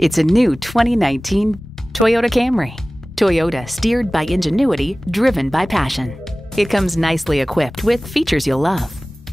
It's a new 2019 Toyota Camry. Toyota steered by ingenuity, driven by passion. It comes nicely equipped with features you'll love.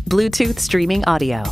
Bluetooth streaming audio,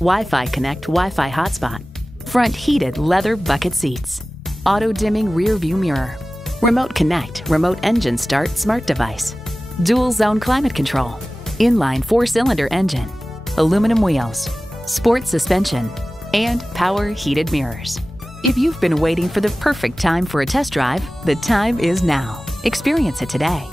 Wi-Fi Connect Wi-Fi hotspot, front heated leather bucket seats, auto dimming rear view mirror, remote connect remote engine start smart device, dual zone climate control, inline four cylinder engine, aluminum wheels, sports suspension, and power heated mirrors. If you've been waiting for the perfect time for a test drive, the time is now. Experience it today.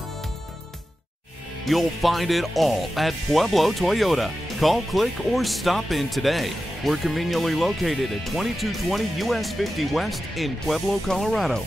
You'll find it all at Pueblo Toyota. Call, click, or stop in today. We're conveniently located at 2220 US 50 West in Pueblo, Colorado.